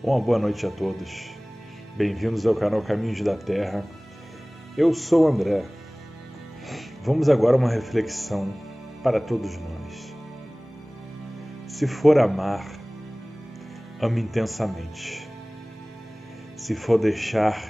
Uma boa noite a todos. Bem-vindos ao canal Caminhos da Terra. Eu sou o André. Vamos agora uma reflexão para todos nós. Se for amar, ame intensamente. Se for deixar,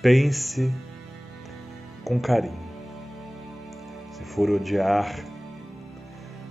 pense com carinho. Se for odiar,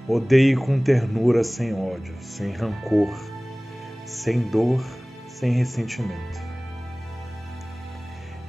odeie com ternura, sem ódio, sem rancor sem dor, sem ressentimento.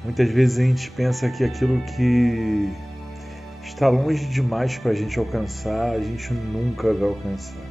Muitas vezes a gente pensa que aquilo que está longe demais para a gente alcançar, a gente nunca vai alcançar.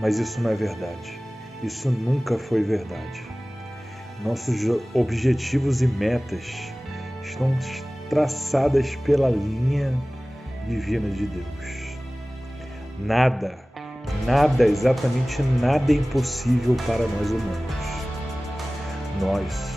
Mas isso não é verdade. Isso nunca foi verdade. Nossos objetivos e metas estão traçadas pela linha divina de Deus. Nada Nada, exatamente nada é impossível para nós humanos. Nós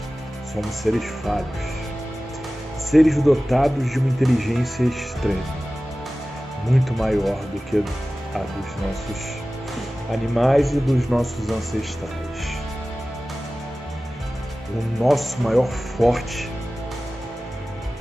somos seres falhos, seres dotados de uma inteligência extrema, muito maior do que a dos nossos animais e dos nossos ancestrais. O nosso maior forte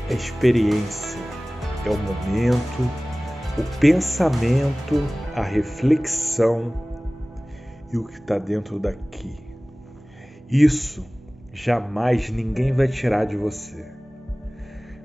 é a experiência, é o momento, o pensamento, a reflexão e o que está dentro daqui. Isso jamais ninguém vai tirar de você.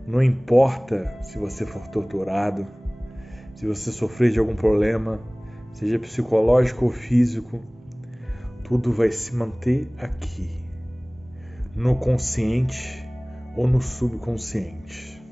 Não importa se você for torturado, se você sofrer de algum problema, seja psicológico ou físico, tudo vai se manter aqui, no consciente ou no subconsciente.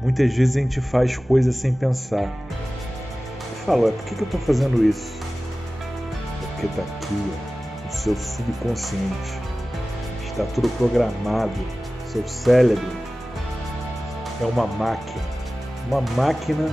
Muitas vezes a gente faz coisas sem pensar. Eu falo, é por que, eu estou fazendo isso? É porque está aqui, ó, no seu subconsciente. Está tudo programado. Seu cérebro é uma máquina. Uma máquina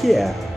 que erra,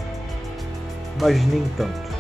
mas nem tanto.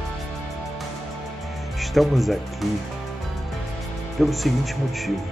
Estamos aqui pelo seguinte motivo: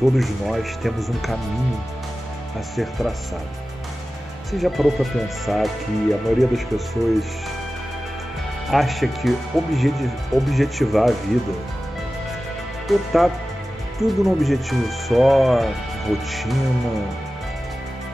todos nós temos um caminho a ser traçado. Você já parou para pensar que a maioria das pessoas acha que objetivar a vida botar tudo no objetivo só, rotina,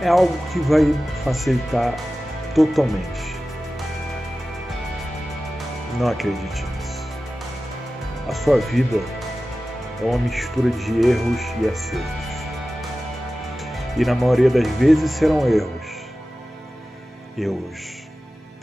é algo que vai facilitar totalmente. Não acredite nisso. A sua vida é uma mistura de erros e acertos e na maioria das vezes serão erros. Erros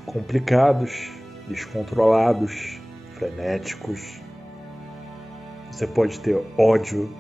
complicados, descontrolados, frenéticos. Você pode ter ódio,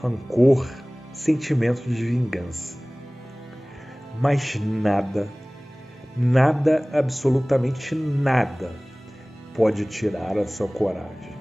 rancor, sentimento de vingança. Mas nada, nada, absolutamente nada, pode tirar a sua coragem.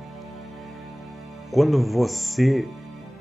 Quando você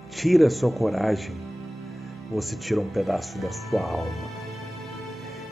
tira a sua coragem, você tira um pedaço da sua alma.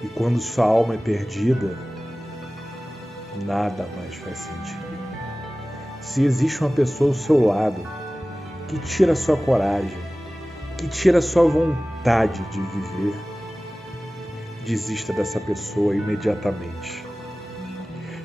E quando sua alma é perdida, nada mais faz sentido. Se existe uma pessoa ao seu lado que tira sua coragem, que tira sua vontade de viver, desista dessa pessoa imediatamente.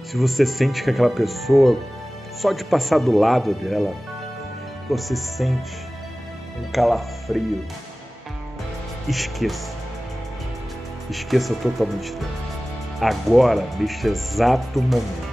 Se você sente que aquela pessoa, só de passar do lado dela, você sente um calafrio esqueça. Esqueça totalmente dela. Agora, neste exato momento.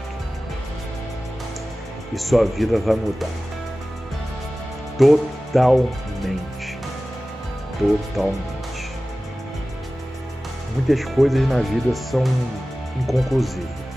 E sua vida vai mudar. Totalmente. Totalmente. Muitas coisas na vida são inconclusivas.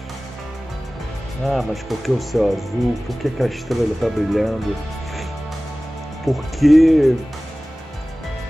Ah, mas por que o céu azul? Por que aquela estrela está brilhando? Por que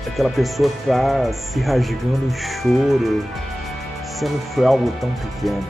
aquela pessoa tá se rasgando em choro, sendo que foi algo tão pequeno.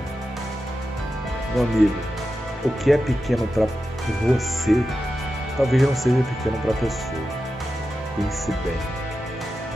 Meu amigo, o que é pequeno para você, talvez não seja pequeno para a pessoa. Pense bem.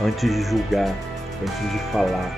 Antes de julgar, antes de falar,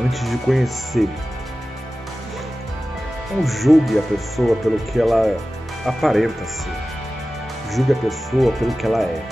antes de conhecer. Não julgue a pessoa pelo que ela aparenta ser. Julgue a pessoa pelo que ela é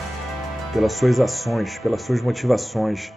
pelas suas ações, pelas suas motivações,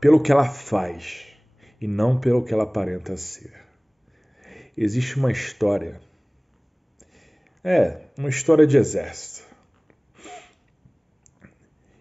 pelo que ela faz e não pelo que ela aparenta ser. Existe uma história É, uma história de exército.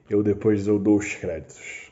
Eu depois eu dou os créditos.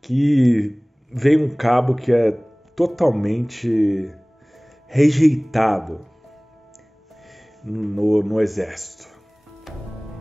Que vem um cabo que é totalmente rejeitado no, no exército.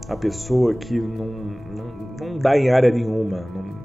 A pessoa que não, não, não dá em área nenhuma, não,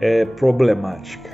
é problemática.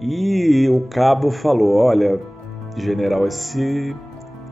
E o cabo falou: Olha, general, esse,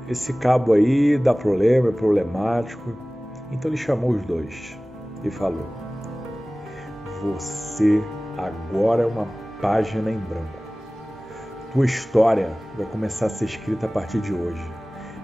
esse cabo aí dá problema, é problemático. Então ele chamou os dois e falou: Você agora é uma página em branco. Tua história vai começar a ser escrita a partir de hoje,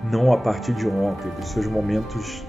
não a partir de ontem, dos seus momentos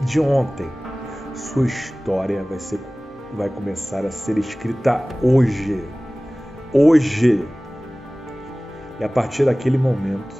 de ontem. Sua história vai, ser, vai começar a ser escrita hoje. Hoje. E a partir daquele momento,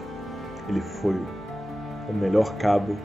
ele foi o melhor cabo,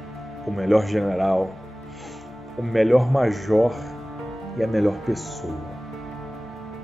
o melhor general, o melhor major e a melhor pessoa.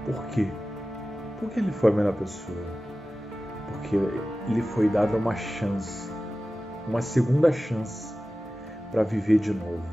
Por quê? Porque ele foi a melhor pessoa. Porque lhe foi dada uma chance, uma segunda chance para viver de novo.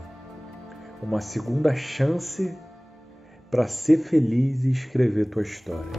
Uma segunda chance para ser feliz e escrever tua história.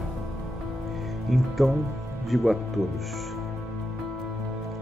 Então, digo a todos: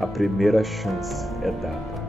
a primeira chance é dada,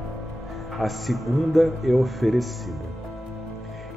a segunda é oferecida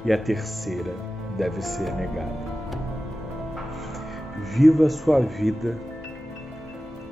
e a terceira deve ser negada. Viva a sua vida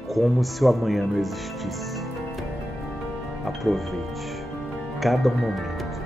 como se o amanhã não existisse. Aproveite cada momento,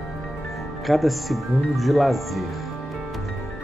cada segundo de lazer,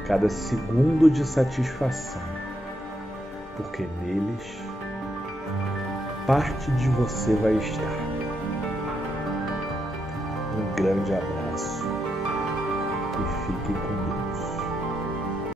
cada segundo de satisfação, porque neles parte de você vai estar. Um grande abraço e fiquem com Deus.